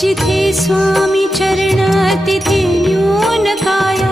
जिथे स्वामी चरणातिथे न्यूनकाय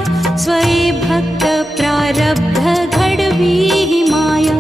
स्वये भक्त प्रारब्ध घडवी माया।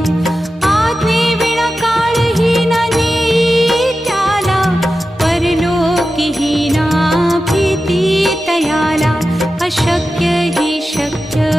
आग्ने विणाकालहीना नीत्याला परलोकिहीना प्रीति तयाला अशक्य हि शक्य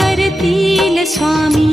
करतील न स्वामी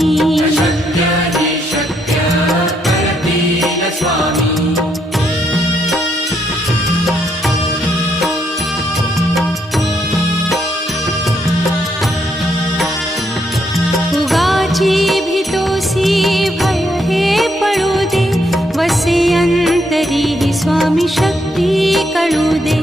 स्वामी शक्ती कळू दे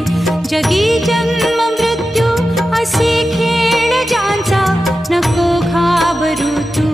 जगी जन्म मृत्यू असे खेळ ज्यांचा नको घाबरू तू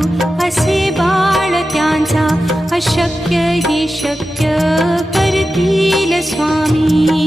असे बाळ त्यांचा अशक्य ही शक्य करतील स्वामी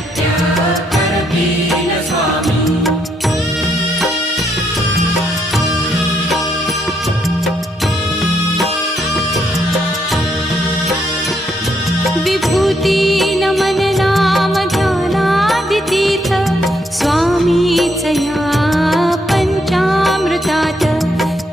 स्वामीच या पंचामृतात।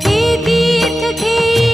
हे तीर्थ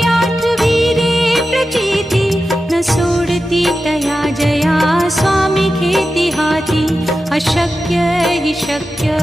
आठवी रे प्रचिती। न सोडती तया जया स्वामी घेती हाती। अशक्य हि शक्य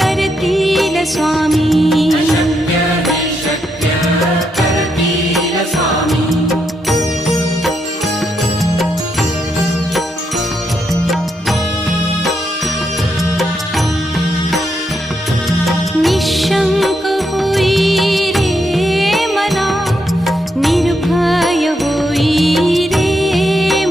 करतील स्वामी।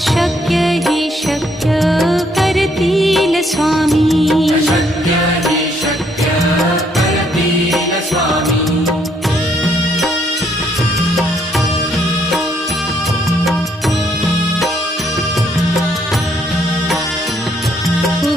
शक्य हि शक्य स्वामी।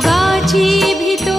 गाची भितो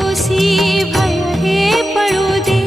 पडु दे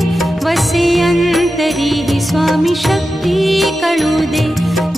वसे अन्तरि स्वामी शक्ति कळुदे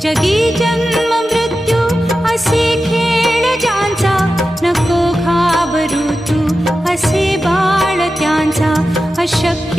जगी ज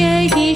हि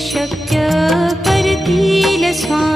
परतील स्वा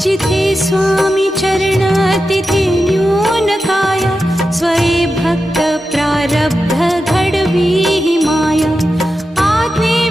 जिथे स्वामी चरण तिथे न्यून काया स्वये भक्त प्रारब्ध घडवी ही माया. आज्ञे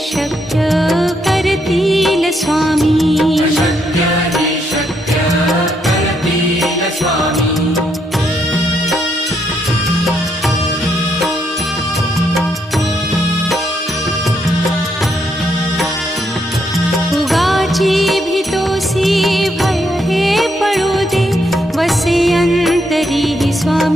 शक्य करतील शक्य स्वामी.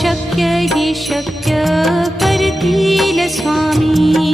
शक्य हि शक्य स्वामी।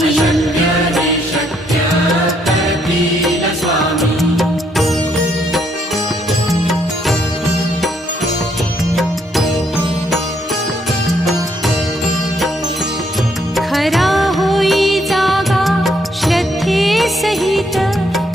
खरा होई जागा श्रद्धे सहित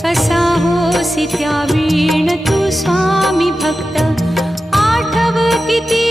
कसाहसि त्या वीण तु स्वामी भक्त? आठव किती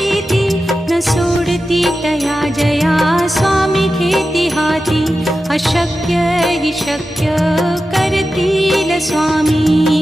घेती न सोडती तया जया स्वामी घेती हाती अशक्य हि शक्य करतील स्वामी.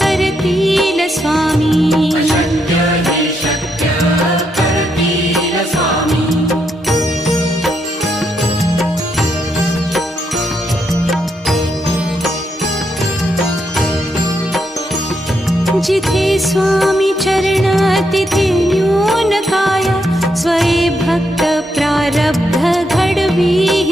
करतील स्वामी.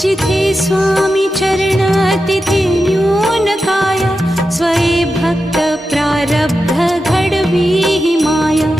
जिथे स्वामी चरण तिथे न्यून काय स्वये भक्त प्रारब्ध घडवी हि माया।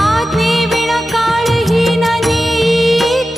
आज्ञे विना काळही न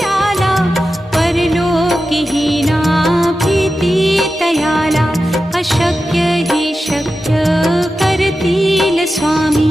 त्याला परलोकी हि ना अशक्य हि शक्य करतील स्वामी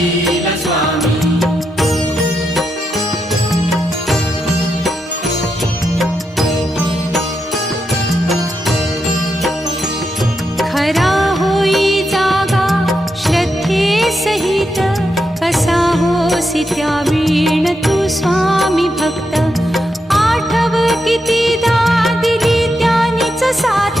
कितीदा दिली त्यानीच साथ.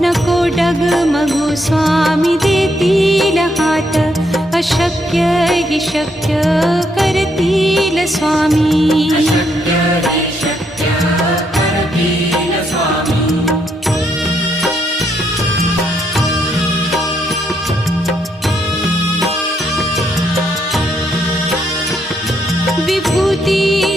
नको डगमगू स्वामी देतील हात. अशक्य हि शक्य करतील स्वामी.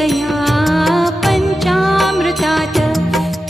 शक्य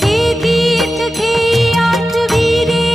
हे घेई आठवी रे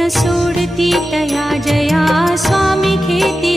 न सोडती तया जया, स्वामी खेती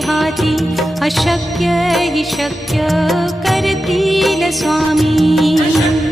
अशक्य हि शक्य स्वामी।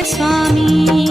स्वामी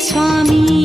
स्वामी